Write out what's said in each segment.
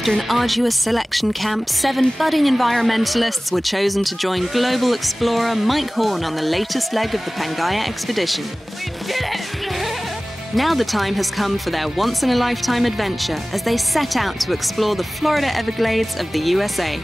After an arduous selection camp, seven budding environmentalists were chosen to join global explorer Mike Horn on the latest leg of the Pangaea expedition. We did it! now the time has come for their once in a lifetime adventure as they set out to explore the Florida Everglades of the USA.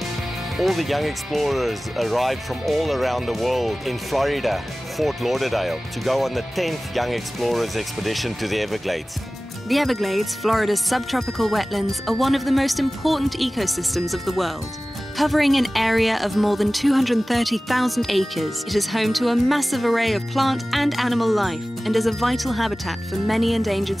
All the young explorers arrived from all around the world in Florida, Fort Lauderdale, to go on the 10th Young Explorers expedition to the Everglades. The Everglades, Florida's subtropical wetlands, are one of the most important ecosystems of the world. Covering an area of more than 230,000 acres, it is home to a massive array of plant and animal life and is a vital habitat for many endangered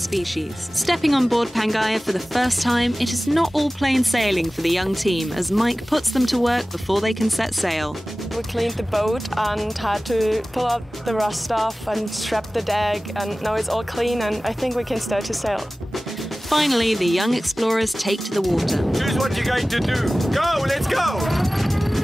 species. Stepping on board Pangaea for the first time, it is not all plain sailing for the young team as Mike puts them to work before they can set sail. We cleaned the boat and had to pull out the rust off and strap the deck and now it's all clean and I think we can start to sail. Finally, the young explorers take to the water. Choose what you're going to do. Go, let's go!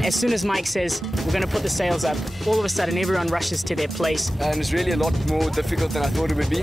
As soon as Mike says, we're going to put the sails up, all of a sudden everyone rushes to their place. Uh, and it's really a lot more difficult than I thought it would be.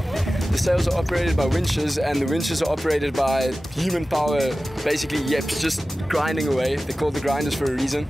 The sails are operated by winches, and the winches are operated by human power, basically YEPs, just grinding away. They're called the grinders for a reason.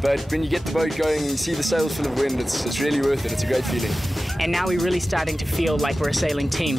But when you get the boat going and you see the sails full of wind, it's, it's really worth it. It's a great feeling. And now we're really starting to feel like we're a sailing team.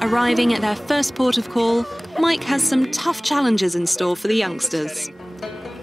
Arriving at their first port of call, Mike has some tough challenges in store for the youngsters.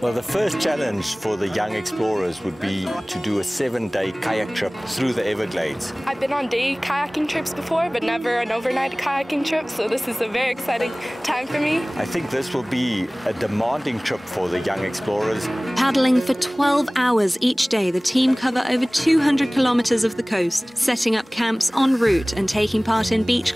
Well, the first challenge for the young explorers would be to do a seven-day kayak trip through the Everglades. I've been on day kayaking trips before, but never an overnight kayaking trip, so this is a very exciting time for me. I think this will be a demanding trip for the young explorers. Paddling for 12 hours each day, the team cover over 200 kilometers of the coast, setting up camps en route and taking part in beach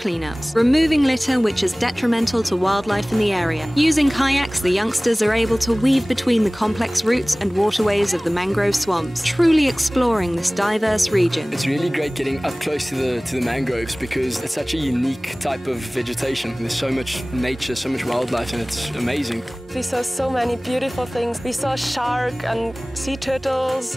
cleanups, removing litter which is detrimental to wildlife in the area. Using kayaks, the youngsters are able to weave between the complex routes and waterways of the mangrove swamps, truly exploring this diverse region. It's really great getting up close to the to the mangroves because it's such a unique type of vegetation. There's so much nature, so much wildlife, and it's amazing. We saw so many beautiful things. We saw shark and sea turtles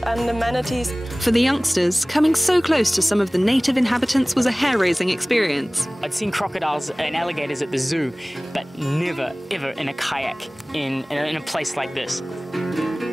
and the manatees. For the youngsters, coming so close to some of the native inhabitants was a hair-raising experience. I'd seen crocodiles and alligators at the zoo, but never, ever in a kayak in, in, a, in a place like this.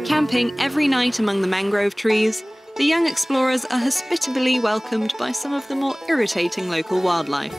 Camping every night among the mangrove trees, the young explorers are hospitably welcomed by some of the more irritating local wildlife.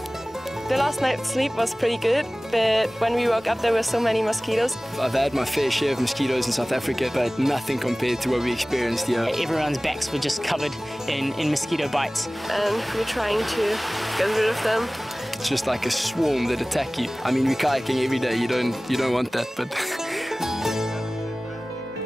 The last night's sleep was pretty good, but when we woke up there were so many mosquitoes. I've had my fair share of mosquitoes in South Africa, but nothing compared to what we experienced here. Everyone's backs were just covered in, in mosquito bites. And we're trying to get rid of them. It's just like a swarm that attack you. I mean, we're kayaking every day. You don't you don't want that, but.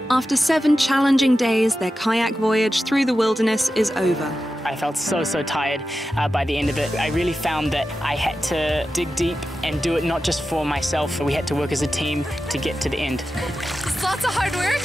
After seven challenging days, their kayak voyage through the wilderness is over. I felt so, so tired uh, by the end of it. I really found that I had to dig deep and do it not just for myself. We had to work as a team to get to the end. It's lots of hard work,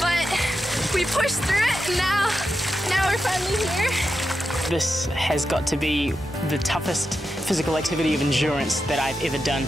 but we pushed through it, and now, now we're finally here. This has got to be the toughest physical activity of endurance that I've ever done.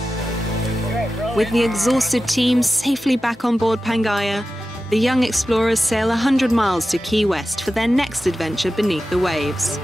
With the exhausted team safely back on board Pangaea, the young explorers sail 100 miles to Key West for their next adventure beneath the waves.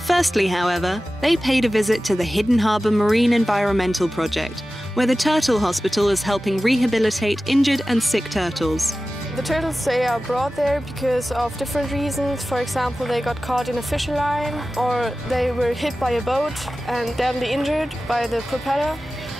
Firstly, however, they paid a visit to the Hidden Harbour Marine Environmental Project, where the Turtle Hospital is helping rehabilitate injured and sick turtles. The turtles they are brought there because of different reasons. For example, they got caught in a fishing line or they were hit by a boat and badly injured by the propeller.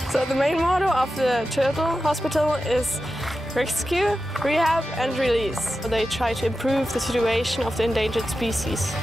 So the main motto of the Turtle Hospital is rescue, rehab and release. They try to improve the situation of the endangered species.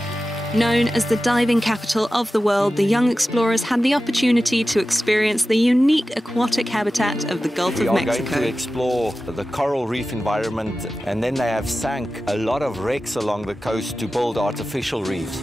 Known as the diving capital of the world, the young explorers had the opportunity to experience the unique aquatic habitat of the Gulf We of are Mexico. going to explore the coral reef environment, and then they have sank a lot of wrecks along the coast to build artificial reefs.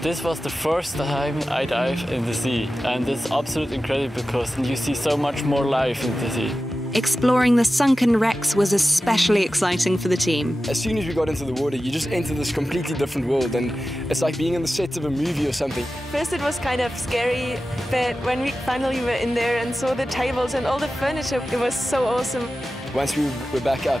This was the first time I dive in the sea, and it's absolutely incredible because you see so much more life in the sea. Exploring the sunken wrecks was especially exciting for the team. As soon as we got into the water, you just enter this completely different world, and it's like being in the set of a movie or something. First it was kind of scary, but when we finally were in there and saw the tables and all the furniture, it was so awesome. Once we were back up,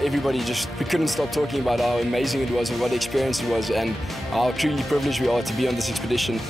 everybody just, we couldn't stop talking about how amazing it was and what the experience it was and how truly privileged we are to be on this expedition.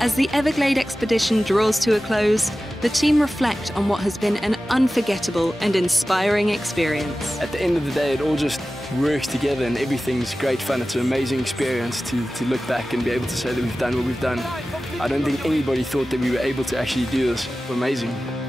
As the Everglade expedition draws to a close, the team reflect on what has been an unforgettable and inspiring experience. At the end of the day, it all just works together and everything's great fun. It's an amazing experience to, to look back and be able to say that we've done what we've done. I don't think anybody thought that we were able to actually do this. Amazing.